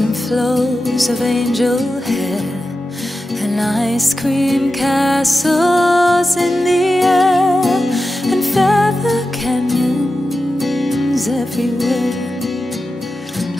And flows of angel hair and ice cream castles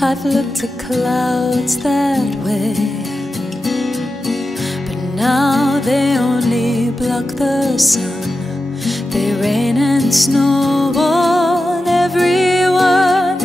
I've looked at clouds that way, but now they only block the sun. They rain and snow on everyone.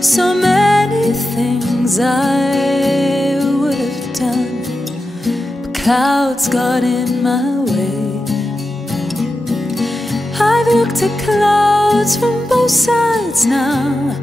So many things I would have done, but clouds got in my way. I've looked at clouds from both sides now,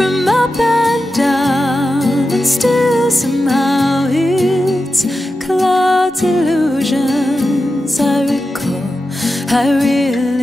from up and down, and still somehow it's clouds illusions. I recall, I really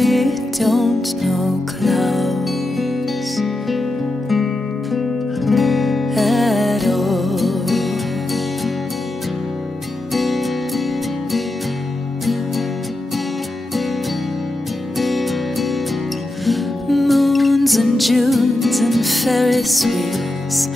And Junes and Ferris wheels,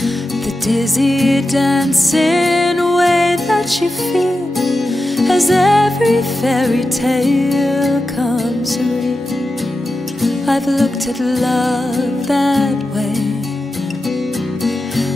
the dizzy dancing way that you feel as every fairy tale comes real. I've looked at love that way,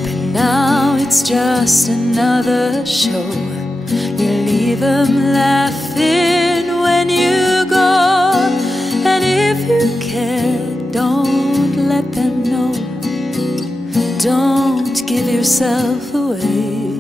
but now it's just another show. You leave 'em laughing when you give yourself away.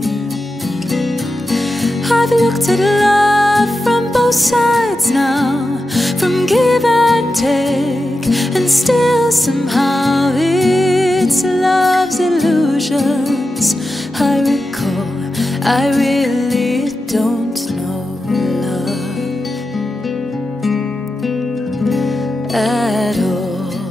I've looked at love from both sides now, from give and take, and still somehow it's love's illusions. I recall, I really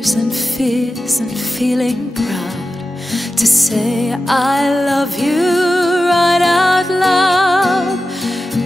tears and fears and feeling proud to say I love you right out loud.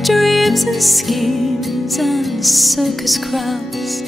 Dreams and schemes and circus crowds.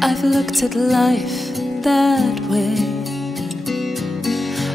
I've looked at life that way.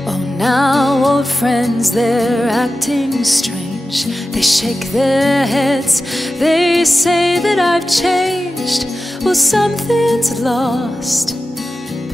Oh, now old friends, they're acting strange. They shake their heads, they say that I've changed. Well, something's lost,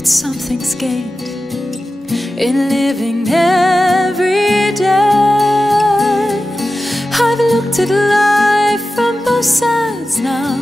but something's gained in living every day. I've looked at life from both sides now,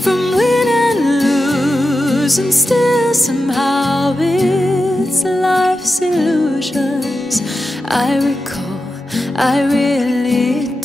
from win and lose, and still somehow it's life's illusions. I recall, I really